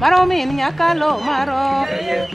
Maro min nyakalo maro.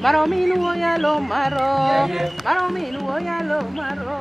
Maro min woyalo maro. Maro min woyalo maro.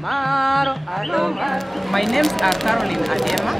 Maro alo maro. My names are Caroline Adema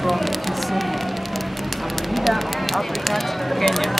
from Kisumu. I'm a leader of Africa Kenya.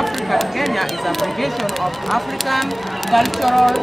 Africa Kenya is abbreviation of African Cultural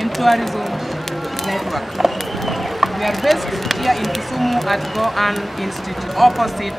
and Tourism Network. We are based here in Kisumu at Goan Institute opposite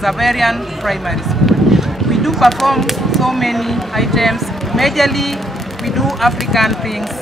Xaverian Primary School. We do perform so many items. Majorly, we do African things,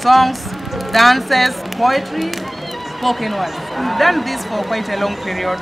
songs, dances, poetry, spoken words. We've done this for quite a long period.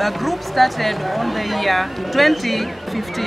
The group started on the year 2015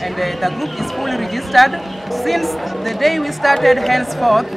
and uh, the group is fully registered. Since the day we started henceforth,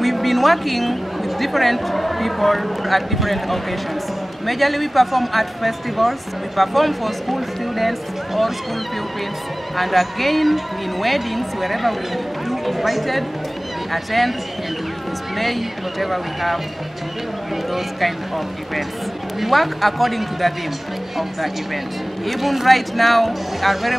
we've been working different people at different occasions. Majorly we perform at festivals, we perform for school students or school pupils, and again in weddings, wherever we do invited, we attend and we display whatever we have in those kind of events. We work according to the theme of the event. Even right now, we are very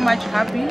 much happy.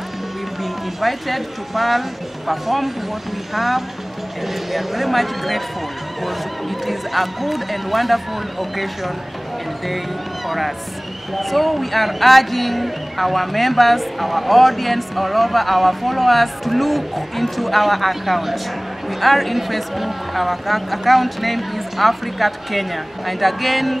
We've been invited to PAL, performed what we have, and we are very much grateful because it is a good and wonderful occasion and day for us. So we are urging our members, our audience, all over, our followers to look into our account. We are in Facebook. Our account name is Africat Kenya. And again,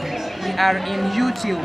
we are in YouTube.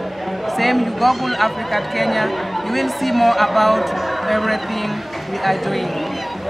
Same, you Google Africat Kenya, you will see more about everything we are doing.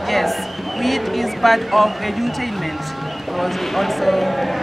Yes, it is part of edutainment because we also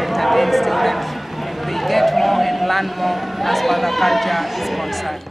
entertain students and they get more and learn more as far as culture is concerned.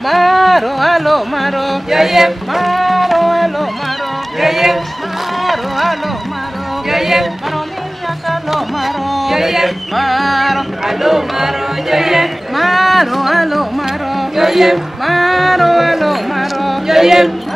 Maro, alo, maro, Yeah, yeah. Maro, alo, maro, Yeah, yeah. Maro, alo, maro, Yeah, yeah. Maro, minyakalo, maro, Yeah, yeah. Maro, Alo maro yoye, Maro, alo, maro, Yeah, yeah. Maro, alo, maro, Yeah, yeah.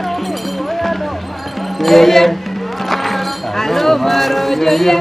Maro, alo, maro, yoye.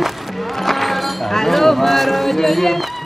Alo maro yoye, alo maro yoye.